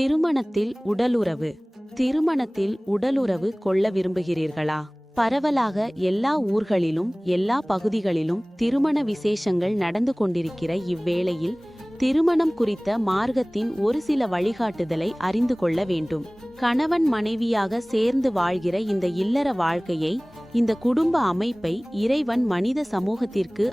திருமணத்தில் உடலுறவு. திருமணத்தில் உடலுறவு கொள்ள விரும்புகிறீர்களா? பரவலாக எல்லா ஊர்களிலும் எல்லா பகுதிகளிலும் திருமண விசேஷங்கள் நடந்து கொண்டிருக்கிற இவ்வேளையில் திருமணம் குறித்த மார்க்கத்தின் ஒரு சில வழிகாட்டுதலை அறிந்து கொள்ள வேண்டும். கணவன் மனைவியாக சேர்ந்து வாழ்கிற இந்த இல்லற வாழ்க்கையை இந்த குடும்ப அமைப்பை இறைவன் மனித சமூகத்திற்கு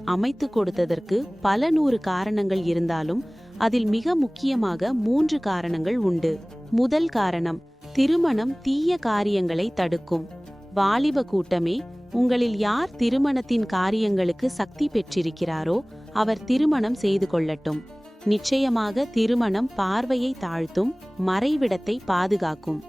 அமைத்து கொடுத்ததற்கு பல நூறு காரணங்கள் இருந்தாலும் அதில் மிக முக்கியமாக மூன்று காரணங்கள் உண்டு. முதல் காரணம் திருமணம் தீய காரியங்களை தடுக்கும். வாலிப கூட்டமே உங்களில் யார் திருமணத்தின் காரியங்களுக்கு சக்தி பெற்றிருக்கிறாரோ அவர் திருமணம் செய்து கொள்ளட்டும். நிச்சயமாக திருமணம் பார்வையை தாழ்த்தும் மறைவிடத்தை பாதுகாக்கும்.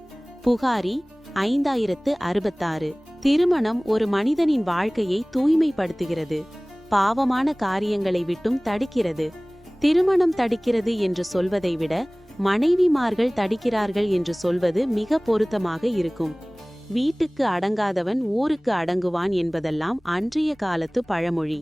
புகாரி ஐந்தாயிரத்து அறுபத்தாறு. திருமணம் ஒரு மனிதனின் வாழ்க்கையை தூய்மைப்படுத்துகிறது. பாவமான காரியங்களை விட்டும் தடுக்கிறது. திருமணம் தடுக்கிறது என்று சொல்வதை விட மனைவிமார்கள் தடுக்கிறார்கள் என்று சொல்வது மிக பொருத்தமாக இருக்கும். வீட்டுக்கு அடங்காதவன் ஊருக்கு அடங்குவான் என்பதெல்லாம் அன்றைய காலத்து பழமொழி.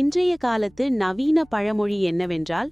இன்றைய காலத்து நவீன பழமொழி என்னவென்றால்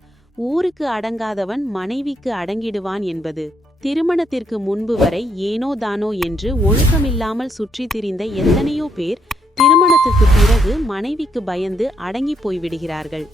ஊருக்கு அடங்காதவன் மனைவிக்கு அடங்கிடுவான் என்பது. திருமணத்திற்கு முன்பு வரை ஏனோ தானோ என்று ஒழுக்கமில்லாமல் சுற்றி திரிந்த எத்தனையோ பேர் திருமணத்திற்கு பிறகு மனைவிக்கு பயந்து அடங்கி போய்விடுகிறார்கள்.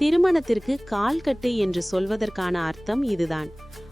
திருமணத்திற்கு கால்கட்டு என்று சொல்வதற்கான அர்த்தம் இதுதான்.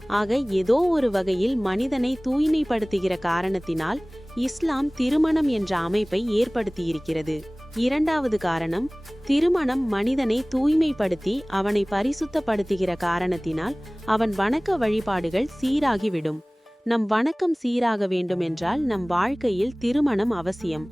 ஆக ஏதோ ஒரு வகையில் மனிதனை தூய்மைப்படுத்துகிற காரணத்தினால் இஸ்லாம் திருமணம் என்ற அமைப்பை ஏற்படுத்தியிருக்கிறது. இரண்டாவது காரணம் திருமணம் மனிதனை தூய்மைப்படுத்தி அவனை பரிசுத்தப்படுத்துகிற காரணத்தினால் அவன் வணக்க வழிபாடுகள் சீராகிவிடும். நம் வணக்கம் சீராக வேண்டும் என்றால் நம் வாழ்க்கையில் திருமணம் அவசியம்.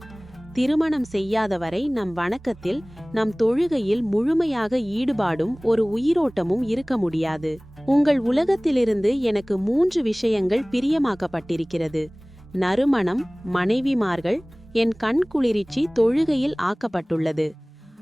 திருமணம் செய்யாதவரை நம் வணக்கத்தில் நம் தொழுகையில் முழுமையாக ஈடுபாடும் ஒரு உயிரோட்டமும் இருக்க முடியாது. உங்கள் உலகத்திலிருந்து எனக்கு மூன்று விஷயங்கள் பிரியமாக்கப்பட்டிருக்கிறது. நறுமணம் மனைவிமார்கள் என் கண் குளிர்ச்சி தொழுகையில் ஆக்கப்பட்டுள்ளது.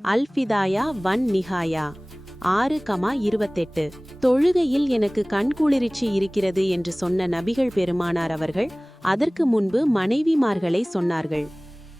அல்ஃபிதாயா வன் நிஹாயா. ஆறு கமா இருபத்தெட்டு. தொழுகையில் எனக்கு கண் குளிர்ச்சி இருக்கிறது என்று சொன்ன நபிகள் பெருமானார் அவர்கள் அதற்கு முன்பு மனைவிமார்களை சொன்னார்கள்.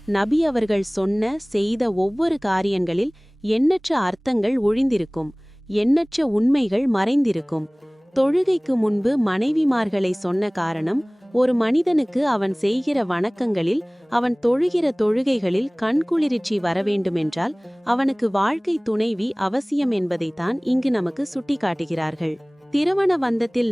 நபி அவர்கள் சொன்ன செய்த ஒவ்வொரு காரியங்களில் எண்ணற்ற அர்த்தங்கள் ஒழிந்திருக்கும் எண்ணற்ற உண்மைகள் மறைந்திருக்கும். தொழுகைக்கு முன்பு மனைவிமார்களை சொன்ன காரணம் ஒரு மனிதனுக்கு அவன் செய்கிற வணக்கங்களில் அவன் தொழுகிற தொழுகைகளில் கண்குளிர்ச்சி வரவேண்டுமென்றால் அவனுக்கு வாழ்க்கை துணைவி அவசியம் என்பதைத்தான் இங்கு நமக்கு சுட்டிக்காட்டுகிறார்கள். திருமண வந்தத்தில்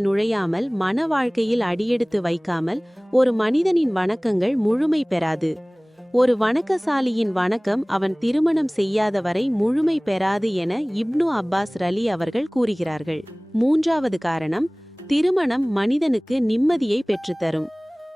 நுழையாமல் மன வாழ்க்கையில் அடியெடுத்து வைக்காமல் ஒரு மனிதனின் வணக்கங்கள் முழுமை பெறாது. ஒரு வணக்கசாலியின் வணக்கம். அவன் திருமணம் செய்யாத வரை முழுமை பெறாது என இப்னு அப்பாஸ் ரலி அவர்கள் கூறுகிறார்கள். மூன்றாவது காரணம் திருமணம் மனிதனுக்கு நிம்மதியை பெற்றுத்தரும்.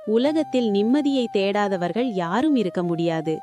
உலகத்தில் நிம்மதியை தேடாதவர்கள் யாரும் இருக்க முடியாது.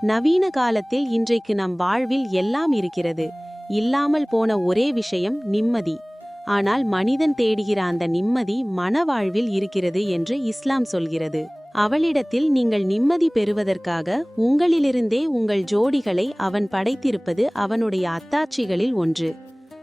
நவீன காலத்தில் இன்றைக்கு நம் வாழ்வில் எல்லாம் இருக்கிறது. இல்லாமல் போன ஒரே விஷயம் நிம்மதி. ஆனால் மனிதன் தேடுகிற அந்த நிம்மதி மனவாழ்வில் இருக்கிறது என்று இஸ்லாம் சொல்கிறது. அவளிடத்தில் நீங்கள் நிம்மதி பெறுவதற்காக உங்களிலிருந்தே உங்கள் ஜோடிகளை அவன் படைத்திருப்பது அவனுடைய அத்தாட்சிகளில் ஒன்று.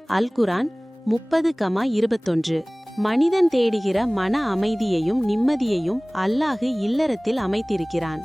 அல்குரான் முப்பது கமா இருபத்தொன்று. மனிதன் தேடுகிற மன அமைதியையும் நிம்மதியையும் அல்லாஹு இல்லறத்தில் அமைத்திருக்கிறான்.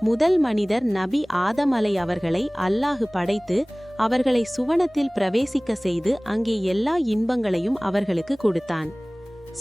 முதல் மனிதர் நபி ஆதமலை அவர்களை அல்லாஹு படைத்து அவர்களை சுவனத்தில் பிரவேசிக்க செய்து அங்கே எல்லா இன்பங்களையும் அவர்களுக்கு கொடுத்தான்.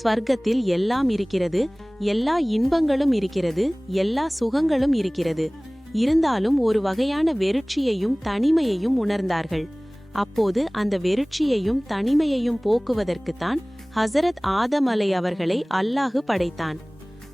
ஸ்வர்க்கத்தில் எல்லாம் இருக்கிறது எல்லா இன்பங்களும் இருக்கிறது எல்லா சுகங்களும் இருக்கிறது. இருந்தாலும் ஒரு வகையான வெறுட்சியையும் தனிமையையும் உணர்ந்தார்கள். அப்போது அந்த வெறுட்சியையும் தனிமையையும் போக்குவதற்குத்தான் ஹசரத் ஆதமலை அவர்களை அல்லாஹு படைத்தான்.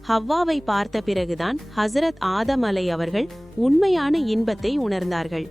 ஹவ்வாவை பார்த்த பிறகுதான் ஹசரத் ஆதமலை அவர்கள் உண்மையான இன்பத்தை உணர்ந்தார்கள்.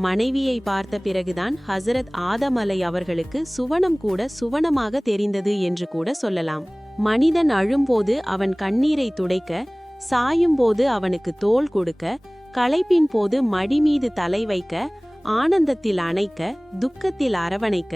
மனைவியை பார்த்த பிறகுதான் ஹசரத் ஆதமலை அவர்களுக்கு சுவனம் கூட சுவனமாக தெரிந்தது என்று கூட சொல்லலாம். மனிதன் அழும்போது அவன் கண்ணீரை துடைக்க சாயும்போது அவனுக்கு தோல் கொடுக்க களைப்பின் போது மடி மீது தலை வைக்க ஆனந்தத்தில் அணைக்க துக்கத்தில் அரவணைக்க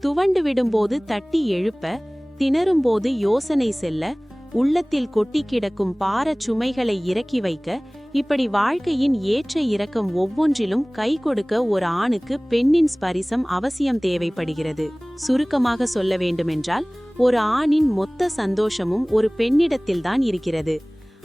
துவண்டு விடும்போது தட்டி எழுப்ப திணறும்போது யோசனை செல்ல உள்ளத்தில் கொட்டி கிடக்கும் பாரச் சுமைகளை இறக்கி வைக்க இப்படி வாழ்க்கையின் ஏற்ற இறக்கம் ஒவ்வொன்றிலும் கை கொடுக்க ஒரு ஆணுக்கு பெண்ணின் ஸ்பரிசம் அவசியம் தேவைப்படுகிறது. சுருக்கமாக சொல்ல வேண்டுமென்றால் ஒரு ஆணின் மொத்த சந்தோஷமும் ஒரு பெண்ணிடத்தில்தான் இருக்கிறது.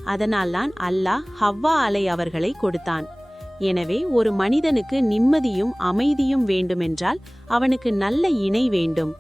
அதனால்தான் அல்லாஹ் ஹவ்வா அலை அவர்களை கொடுத்தான். எனவே ஒரு மனிதனுக்கு நிம்மதியும் அமைதியும் வேண்டுமென்றால் அவனுக்கு நல்ல இணை வேண்டும்.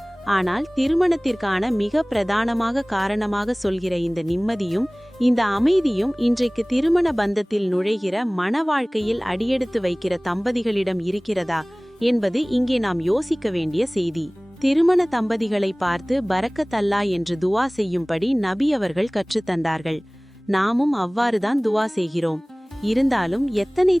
ஆனால் திருமணத்திற்கான மிக பிரதானமாக காரணமாக சொல்கிற இந்த நிம்மதியும் இந்த அமைதியும் இன்றைக்கு திருமண பந்தத்தில் நுழைகிற மன வாழ்க்கையில் அடியெடுத்து வைக்கிற தம்பதிகளிடம் இருக்கிறதா என்பது இங்கே நாம் யோசிக்க வேண்டிய செய்தி. திருமண தம்பதிகளை பார்த்து பறக்கத்தல்லா என்று துவா செய்யும்படி நபி அவர்கள் கற்றுத்தந்தார்கள் நாமும் அவ்வாறுதான் துவா செய்கிறோம். இருந்தாலும் எத்தனை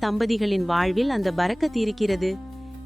தம்பதிகளின் வாழ்வில் அந்த பறக்கத் இருக்கிறது?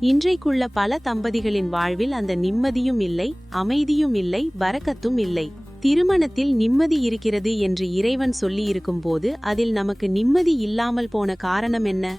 இன்றைக்குள்ள பல தம்பதிகளின் வாழ்வில் அந்த நிம்மதியும் இல்லை அமைதியும் இல்லை பரக்கத்தும் இல்லை. திருமணத்தில் நிம்மதி இருக்கிறது என்று இறைவன் சொல்லி இருக்கும்போது அதில் நமக்கு நிம்மதி இல்லாமல் போன காரணம் என்ன?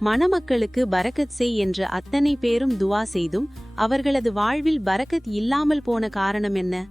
மணமக்களுக்கு பரக்கத் செய் என்று அத்தனை பேரும் துவா செய்தும் அவர்களது வாழ்வில் பரக்கத் இல்லாமல் போன காரணம் என்ன?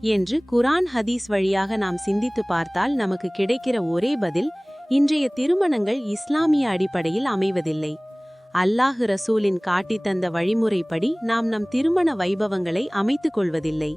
என்று குரான் ஹதீஸ் வழியாக நாம் சிந்தித்து பார்த்தால் நமக்கு கிடைக்கிற ஒரே பதில் இன்றைய திருமணங்கள் இஸ்லாமிய அடிப்படையில் அமைவதில்லை. அல்லாஹு ரசூலின் காட்டித் தந்த வழிமுறைப்படி நாம் நம் திருமண வைபவங்களை அமைத்துக் கொள்வதில்லை.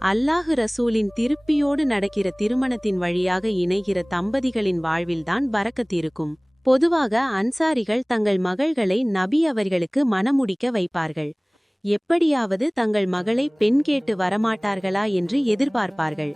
அல்லாஹு ரசூலின் திருப்பியோடு நடக்கிற திருமணத்தின் வழியாக இணைகிற தம்பதிகளின் வாழ்வில்தான் பறக்கத்திருக்கும் பொதுவாக அன்சாரிகள் தங்கள் மகள்களை நபி அவர்களுக்கு மனமுடிக்க வைப்பார்கள். எப்படியாவது தங்கள் மகளை பெண் கேட்டு வரமாட்டார்களா என்று எதிர்பார்ப்பார்கள்.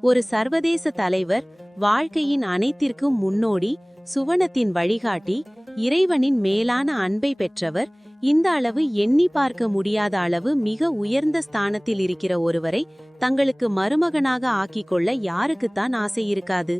ஒரு சர்வதேச தலைவர் வாழ்க்கையின் அனைத்திற்கும் முன்னோடி சுவனத்தின் வழிகாட்டி இறைவனின் மேலான அன்பை பெற்றவர் இந்த அளவு எண்ணி பார்க்க முடியாத அளவு மிக உயர்ந்த ஸ்தானத்தில் இருக்கிற ஒருவரை தங்களுக்கு மருமகனாக ஆக்கிக் கொள்ள யாருக்குத்தான் ஆசை இருக்காது.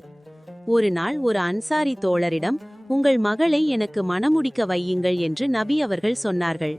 ஒரு நாள் ஒரு அன்சாரி தோழரிடம் உங்கள் மகளை எனக்கு மணமுடிக்க வையுங்கள் என்று நபி அவர்கள் சொன்னார்கள்.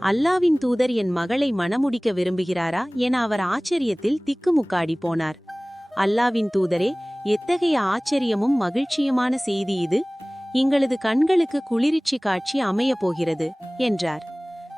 அல்லாவின் தூதர் என் மகளை மணமுடிக்க விரும்புகிறாரா? என அவர் ஆச்சரியத்தில் திக்குமுக்காடி போனார். அல்லாவின் தூதரே எத்தகைய ஆச்சரியமும் மகிழ்ச்சியுமான செய்தி இது! எங்களது கண்களுக்கு குளிர்ச்சி காட்சி அமையப் போகிறது என்றார்.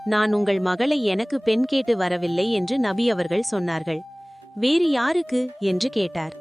நான் உங்கள் மகளை எனக்கு பெண் கேட்டு வரவில்லை என்று நபி அவர்கள் சொன்னார்கள். வேறு யாருக்கு? என்று கேட்டார்.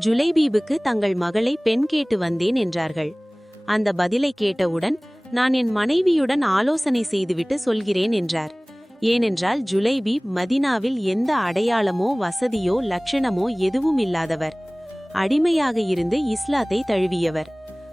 ஜுலைபீபுக்கு தங்கள் மகளை பெண் கேட்டு வந்தேன் என்றார்கள். அந்த பதிலை கேட்டவுடன் நான் என் மனைவியுடன் ஆலோசனை செய்துவிட்டு சொல்கிறேன் என்றார். ஏனென்றால் ஜுலைபீப் மதினாவில் எந்த அடையாளமோ வசதியோ லட்சணமோ எதுவும் இல்லாதவர். அடிமையாக இருந்து இஸ்லாத்தை தழுவியவர்.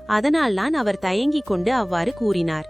அதனால்தான் அவர் தயங்கிக் கொண்டு அவ்வாறு கூறினார்.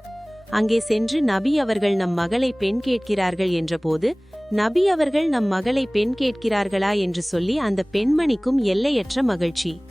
அங்கே சென்று நபி அவர்கள் நம் மகளை பெண் கேட்கிறார்கள் என்றபோது நபி அவர்கள் நம் மகளை பெண் கேட்கிறார்களா என்று சொல்லி அந்த பெண்மணிக்கும் எல்லையற்ற மகிழ்ச்சி.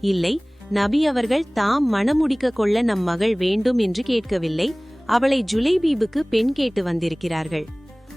இல்லை நபி அவர்கள் தாம் மணமுடிக்க கொள்ள நம் மகள் வேண்டும் என்று கேட்கவில்லை அவளை ஜுலைபீபுக்கு பெண் கேட்டு வந்திருக்கிறார்கள்.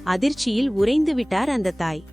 அதிர்ச்சியில் உறைந்து விட்டார் அந்த தாய்.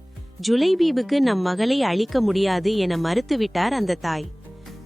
ஜுலைபீபுக்கு நம் மகளை அழிக்க முடியாது என மறுத்துவிட்டார் அந்த தாய்.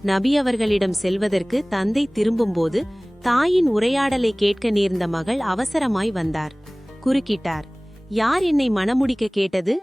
நபி அவர்களிடம் செல்வதற்கு தந்தை திரும்பும்போது தாயின் உரையாடலை கேட்க நேர்ந்த மகள் அவசரமாய் வந்தார். குறுக்கிட்டார். யார் என்னை மணமுடிக்க கேட்டது?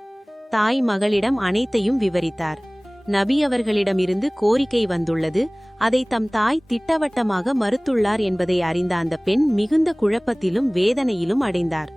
தாய் மகளிடம் அனைத்தையும் விவரித்தார். நபி அவர்களிடமிருந்து கோரிக்கை வந்துள்ளது. அதை தம் தாய் திட்டவட்டமாக மறுத்துள்ளார் என்பதை அறிந்த அந்த பெண் மிகுந்த குழப்பத்திலும் வேதனையிலும் அடைந்தார்.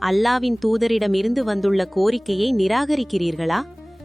அல்லாவின் தூதரிடமிருந்து வந்துள்ள கோரிக்கையை நிராகரிக்கிறீர்களா?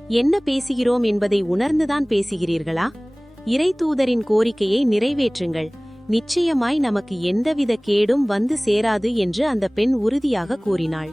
என்ன பேசுகிறோம் என்பதை உணர்ந்துதான் பேசுகிறீர்களா? இறை தூதரின் கோரிக்கையை நிறைவேற்றுங்கள். நிச்சயமாய் நமக்கு எந்தவித கேடும் வந்து சேராது என்று அந்த பெண் உறுதியாக கூறினாள்.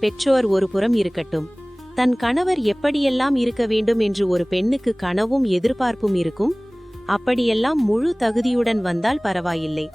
பெற்றோர் ஒரு புறம் இருக்கட்டும். தன் கணவர் எப்படியெல்லாம் இருக்க வேண்டும் என்று ஒரு பெண்ணுக்கு கனவும் எதிர்பார்ப்பும் இருக்கும். அப்படியெல்லாம் முழு தகுதியுடன் வந்தால் பரவாயில்லை.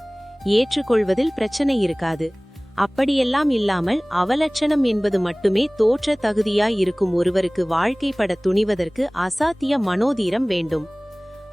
ஏற்றுக்கொள்வதில் பிரச்சனை இருக்காது. அப்படியெல்லாம் இல்லாமல் அவலட்சணம் என்பது மட்டுமே தோற்ற தகுதியாய் இருக்கும் ஒருவருக்கு வாழ்க்கைப்பட துணிவதற்கு அசாத்திய மனோதீரம் வேண்டும்.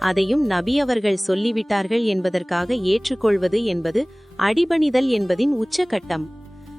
அதையும் நபி அவர்கள் சொல்லிவிட்டார்கள் என்பதற்காக ஏற்றுக்கொள்வது என்பது அடிபணிதல் என்பதின் உச்சகட்டம்.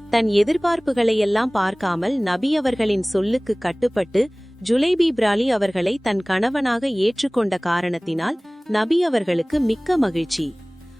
தன் எதிர்பார்ப்புகளையெல்லாம் பார்க்காமல் நபி அவர்களின் சொல்லுக்கு கட்டுப்பட்டு ஜுலைபி பிராலி அவர்களை தன் கணவனாக ஏற்றுக்கொண்ட காரணத்தினால் நபி அவர்களுக்கு மிக்க மகிழ்ச்சி.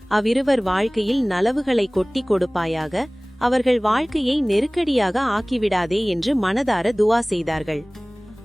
அவ்விருவர் வாழ்க்கையில் நலவுகளை கொட்டி கொடுப்பாயாக அவர்கள் வாழ்க்கையை நெருக்கடியாக ஆக்கிவிடாதே என்று மனதார துவா செய்தார்கள்.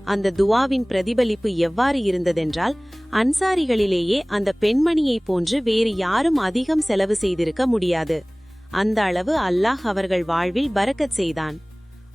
அந்த துவாவின் பிரதிபலிப்பு எவ்வாறு இருந்ததென்றால் அன்சாரிகளிலேயே அந்த பெண்மணியை போன்று வேறு யாரும் அதிகம் செலவு செய்திருக்க முடியாது. அந்த அளவு அல்லாஹ் அவர்கள் வாழ்வில் பறக்கச் செய்தான்.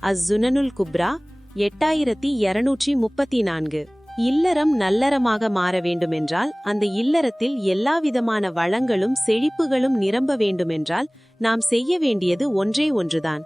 அஸ்ஸுனனுல் குப்ரா எட்டாயிரத்தி இருநூற்றி முப்பத்தி நான்கு. இல்லறம் நல்லறமாக மாற வேண்டுமென்றால் அந்த இல்லறத்தில் எல்லாவிதமான வளங்களும் செழிப்புகளும் நிரம்ப வேண்டுமென்றால் நாம் செய்ய வேண்டியது ஒன்றே ஒன்றுதான்.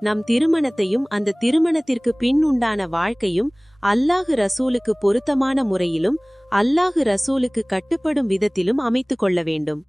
நம் திருமணத்தையும் அந்த திருமணத்திற்கு பின் உண்டான வாழ்க்கையும் அல்லாஹு ரசூலுக்கு பொருத்தமான முறையிலும் அல்லாஹு ரசூலுக்கு கட்டுப்படும் விதத்திலும் அமைத்து கொள்ள வேண்டும்.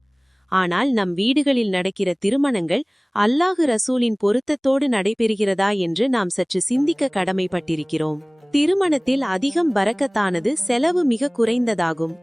ஆனால் நம் வீடுகளில் நடக்கிற திருமணங்கள் அல்லாஹு ரசூலின் பொருத்தத்தோடு நடைபெறுகிறதா என்று நாம் சற்று சிந்திக்க கடமைப்பட்டிருக்கிறோம். திருமணத்தில் அதிகம் பறக்கத்தானது செலவு மிக குறைந்ததாகும்.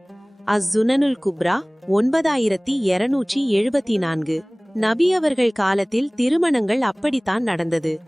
அஸ்ஸுனனுல் குப்ரா ஒன்பதாயிரத்தி இருநூற்றி எழுபத்தி நான்கு. நபி அவர்கள் காலத்தில் திருமணங்கள் அப்படித்தான் நடந்தது.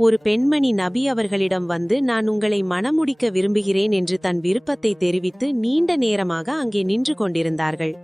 ஒரு பெண்மணி நபி அவர்களிடம் வந்து நான் உங்களை மணமுடிக்க விரும்புகிறேன் என்று தன் விருப்பத்தை தெரிவித்து நீண்ட நேரமாக அங்கே நின்று கொண்டிருந்தார்கள்.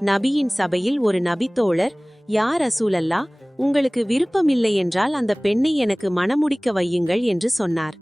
நபியின் சபையில் ஒரு நபித்தோழர் யார் அசூலல்லா உங்களுக்கு விருப்பமில்லை என்றால் அந்த பெண்ணை எனக்கு மணமுடிக்க வையுங்கள் என்று சொன்னார்.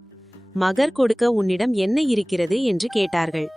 மகர் கொடுக்க உன்னிடம் என்ன இருக்கிறது? என்று கேட்டார்கள்.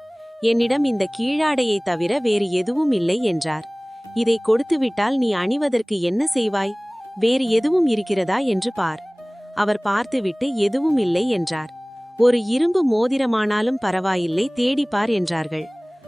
என்னிடம் இந்த கீழாடையை தவிர வேறு எதுவும் இல்லை என்றார். இதை கொடுத்துவிட்டால் நீ அணிவதற்கு என்ன செய்வாய்? வேறு எதுவும் இருக்கிறதா? என்று பார். அவர் பார்த்துவிட்டு எதுவும் இல்லை என்றார். ஒரு இரும்பு மோதிரமானாலும் பரவாயில்லை தேடிப்பார் என்றார்கள்.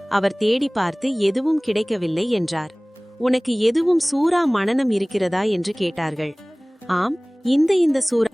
அவர் தேடி பார்த்து எதுவும் கிடைக்கவில்லை என்றார். உனக்கு எதுவும் சூறா மனநம் இருக்கிறதா என்று கேட்டார்கள். ஆம் இந்த இந்த சூறா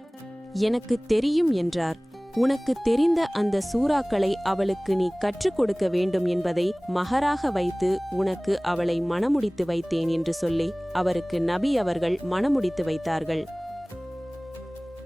எனக்கு தெரியும் என்றார். உனக்கு தெரிந்த அந்த சூறாக்களை அவளுக்கு நீ கற்றுக் கொடுக்க வேண்டும் என்பதை மகராக வைத்து உனக்கு அவளை மணமுடித்து வைத்தேன் என்று சொல்லி அவருக்கு நபி அவர்கள் மணமுடித்து வைத்தார்கள்.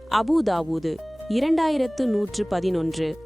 அபுதாவூது இரண்டாயிரத்து நூற்று பதினொன்று.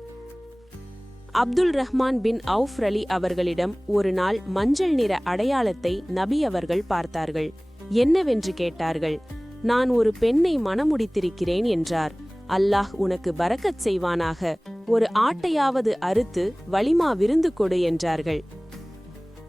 அப்துல் ரஹ்மான் பின் அவுஃப் அலி அவர்களிடம் ஒரு நாள் மஞ்சள் நிற அடையாளத்தை நபி அவர்கள் பார்த்தார்கள். என்னவென்று கேட்டார்கள்? நான் ஒரு பெண்ணை மணமுடித்திருக்கிறேன் என்றார். அல்லாஹ் உனக்கு பரக்கத் செய்வானாக. ஒரு ஆட்டையாவது அறுத்து வலிமா விருந்து கொடு என்றார்கள்.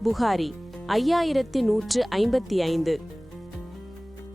புகாரி ஐயாயிரத்து நூற்று ஐம்பத்தி ஐந்து.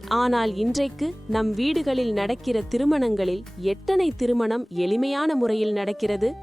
ஆனால் இன்றைக்கு நம் வீடுகளில் நடக்கிற திருமணங்களில் எத்தனை திருமணம் எளிமையான முறையில் நடக்கிறது?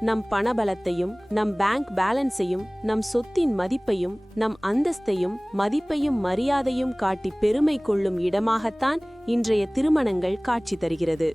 நம் பணபலத்தையும் நம் பேங்க் பேலன்ஸையும் நம் சொத்தின் மதிப்பையும் நம் அந்தஸ்தையும் மதிப்பையும் மரியாதையும் காட்டி பெருமை கொள்ளும் இடமாகத்தான் இன்றைய திருமணங்கள் காட்சி தருகிறது.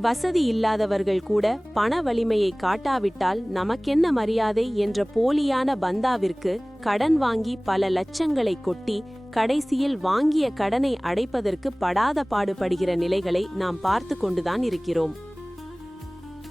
வசதி இல்லாதவர்கள் கூட பண வலிமையை காட்டாவிட்டால் நமக்கென்ன மரியாதை என்ற போலியான பந்தாவிற்கு கடன் வாங்கி பல லட்சங்களை கொட்டி கடைசியில் வாங்கிய கடனை அடைப்பதற்கு படாத பாடுபடுகிற நிலைகளை நாம் பார்த்து கொண்டுதான் இருக்கிறோம்.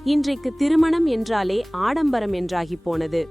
இன்றைக்கு திருமணம் என்றாலே ஆடம்பரம் என்றாகி போனது.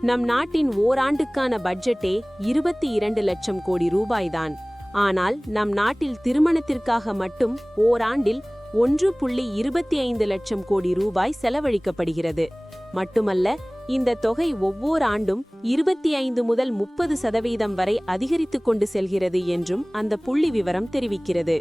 நம் நாட்டின் ஓராண்டுக்கான பட்ஜெட்டே இருபத்தி இரண்டு லட்சம் கோடி ரூபாய்தான். ஆனால் நம் நாட்டில் திருமணத்திற்காக மட்டும் ஓராண்டில் ஒன்று புள்ளி இருபத்தி ஐந்து லட்சம் கோடி ரூபாய் செலவழிக்கப்படுகிறது. மட்டுமல்ல இந்த தொகை ஒவ்வொரு ஆண்டும் இருபத்தி ஐந்து முதல் முப்பது சதவீதம் வரை அதிகரித்துக் கொண்டு செல்கிறது என்றும் அந்த புள்ளி விவரம் தெரிவிக்கிறது.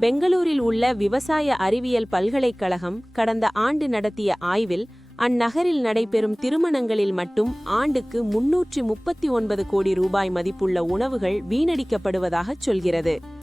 பெங்களூரில் உள்ள விவசாய அறிவியல் பல்கலைக்கழகம் கடந்த ஆண்டு நடத்திய ஆய்வில் அந்நகரில் நடைபெறும் திருமணங்களில் மட்டும் ஆண்டுக்கு முன்னூற்றி முப்பத்தி ஒன்பது கோடி ரூபாய் மதிப்புள்ள உணவுகள் வீணடிக்கப்படுவதாகச் சொல்கிறது.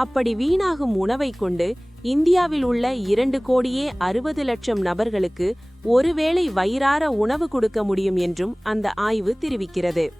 அப்படி வீணாகும் உணவை கொண்டு இந்தியாவில் உள்ள இரண்டு கோடியே அறுபது லட்சம் நபர்களுக்கு ஒருவேளை வயிறார உணவு கொடுக்க முடியும் என்றும் அந்த ஆய்வு தெரிவிக்கிறது.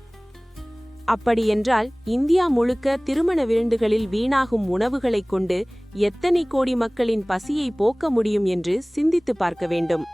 அப்படியென்றால் இந்தியா முழுக்க திருமண விருந்துகளில் வீணாகும் உணவுகளைக் கொண்டு எத்தனை கோடி மக்களின் பசியை போக்க முடியும் என்று சிந்தித்து பார்க்க வேண்டும்.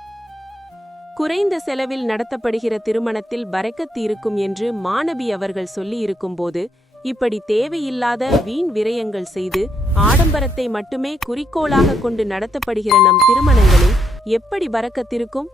குறைந்த செலவில் நடத்தப்படுகிற திருமணத்தில் பறக்கத்து இருக்கும் என்று மாணவி அவர்கள் சொல்லியிருக்கும்போது இப்படி தேவையில்லாத வீண் விரயங்கள் செய்து ஆடம்பரத்தை மட்டுமே குறிக்கோளாக கொண்டு நடத்தப்படுகிற நம் திருமணங்களில் எப்படி வரக்கத்திருக்கும்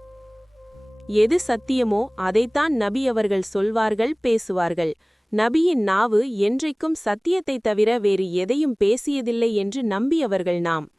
எது சத்தியமோ அதைத்தான் நபி அவர்கள் சொல்வார்கள் பேசுவார்கள். நபியின் நாவு என்றைக்கும் சத்தியத்தை தவிர வேறு எதையும் பேசியதில்லை என்று நம்பியவர்கள் நாம்.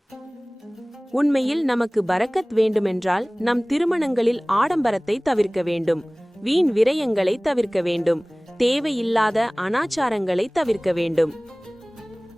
உண்மையில் நமக்கு பரக்கத் வேண்டுமென்றால் நம் திருமணங்களில் ஆடம்பரத்தை தவிர்க்க வேண்டும். வீண் விரயங்களை தவிர்க்க வேண்டும். தேவையில்லாத அனாச்சாரங்களை தவிர்க்க வேண்டும்.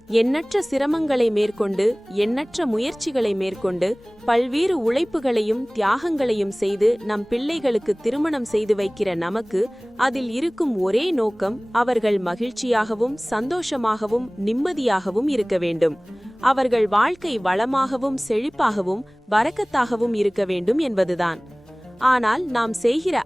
எண்ணற்ற சிரமங்களை மேற்கொண்டு எண்ணற்ற முயற்சிகளை மேற்கொண்டு பல்வேறு உழைப்புகளையும் தியாகங்களையும் செய்து நம் பிள்ளைகளுக்கு திருமணம் செய்து வைக்கிற நமக்கு அதில் இருக்கும் ஒரே நோக்கம் அவர்கள் மகிழ்ச்சியாகவும் சந்தோஷமாகவும் நிம்மதியாகவும் இருக்க வேண்டும். அவர்கள் வாழ்க்கை வளமாகவும் செழிப்பாகவும் வரக்கத்தாகவும் இருக்க வேண்டும் என்பதுதான். ஆனால் நாம் செய்கிற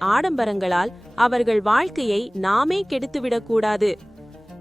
ஆடம்பரங்களால் அவர்கள் வாழ்க்கையை நாமே கெடுத்துவிடக்கூடாது.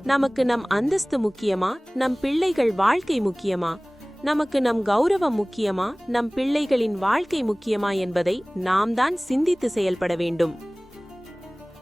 நமக்கு நம் அந்தஸ்து முக்கியமா? நம் பிள்ளைகள் வாழ்க்கை முக்கியமா? நமக்கு நம் கௌரவம் முக்கியமா? நம் பிள்ளைகளின் வாழ்க்கை முக்கியமா என்பதை நாம் தான் சிந்தித்து செயல்பட வேண்டும்.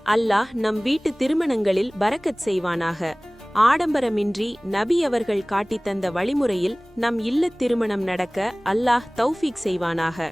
அல்லாஹ் நம் வீட்டு திருமணங்களில் பரக்கத் செய்வானாக. ஆடம்பரமின்றி நபி அவர்கள் காட்டித் தந்த வழிமுறையில் நம் இல்லத் திருமணம் நடக்க அல்லாஹ் தௌஃபீக் செய்வானாக.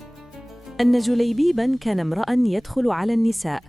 أن جليبيبا كان امرأ يدخل على النساء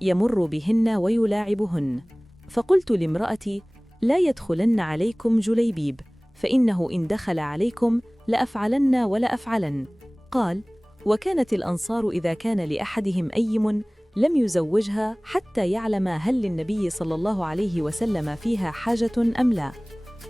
يمر بهن ويلاعبهن. فقلت لامرأتي لا يدخلن عليكم جليبيب فإنه إن دخل عليكم لأفعلن ولا أفعلن. قال وكانت الأنصار إذا كان لأحدهم أيم لم يزوجها حتى يعلم هل للنبي صلى الله عليه وسلم فيها حاجة أم لا.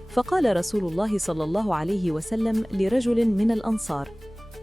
فقال رسول الله صلى الله عليه وسلم لرجل من الأنصار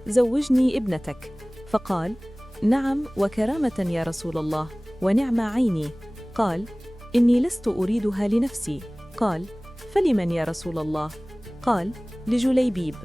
زوجني ابنتك. فقال نعم وكرامة يا رسول الله ونعم عيني. قال إني لست أريدها لنفسي. قال فلمن يا رسول الله؟ قال لجليبيب.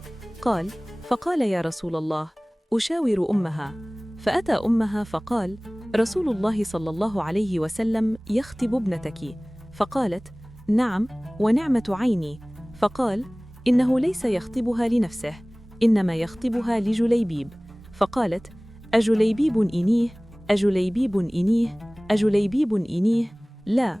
قال فقال يا رسول الله أشاور أمها. فأتى أمها فقال رسول الله صلى الله عليه وسلم يخطب ابنتك. فقالت نعم ونعمة عيني. فقال إنه ليس يخطبها لنفسه إنما يخطبها لجليبيب. فقالت أجليبيب إنيه؟ أجليبيب إنيه؟ أجليبيب إنيه؟ لا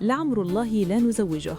لعمر الله لا نزوجه.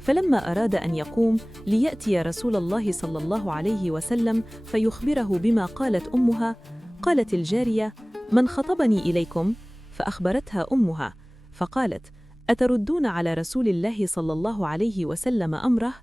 فلما أراد أن يقوم ليأتي رسول الله صلى الله عليه وسلم فيخبره بما قالت أمها قالت الجارية من خطبني إليكم؟ فأخبرتها أمها فقالت أتردون على رسول الله صلى الله عليه وسلم أمره؟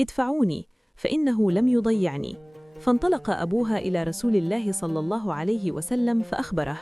ادفعوني فإنه لم يضيعني. فانطلق أبوها إلى رسول الله صلى الله عليه وسلم فأخبره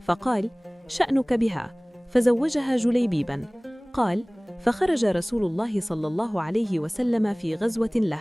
فقال شأنك بها. فزوجها جليبيبا. قال فخرج رسول الله صلى الله عليه وسلم في غزوة له.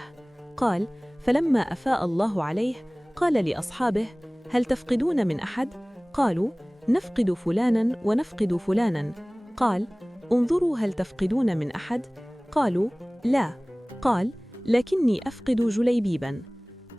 قال فلما أفاء الله عليه قال لأصحابه هل تفقدون من أحد؟ قالوا نفقد فلانا ونفقد فلانا. قال انظروا هل تفقدون من أحد؟ قالوا لا. قال لكني أفقد جليبيبا.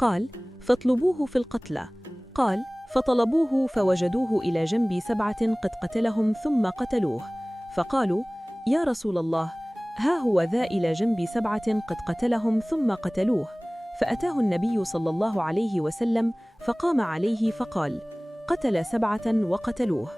قال فاطلبوه في القتلى. قال فطلبوه فوجدوه إلى جنب سبعة قد قتلهم ثم قتلوه. فقالوا يا رسول الله ها هو ذا إلى جنب سبعة قد قتلهم ثم قتلوه. فأتاه النبي صلى الله عليه وسلم فقام عليه فقال قتل سبعة وقتلوه.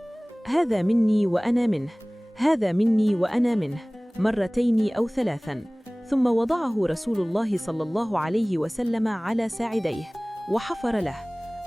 هذا مني وأنا منه. هذا مني وأنا منه. مرتين أو ثلاثا. ثم وضعه رسول الله صلى الله عليه وسلم على ساعديه وحفر له.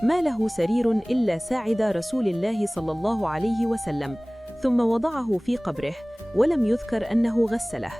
ما له سرير إلا ساعد رسول الله صلى الله عليه وسلم ثم وضعه في قبره ولم يذكر أنه غسله.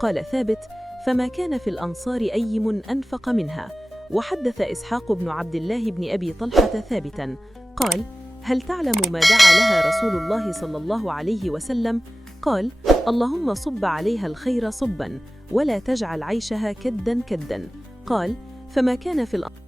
قال ثابت فما كان في الأنصار أيم أنفق منها وحدث إسحاق بن عبد الله بن أبي طلحة ثابتا قال هل تعلم ما دعا لها رسول الله صلى الله عليه وسلم؟ قال اللهم صب عليها الخير صبا ولا تجعل عيشها كدا كدا. قال فما كان في الأنصار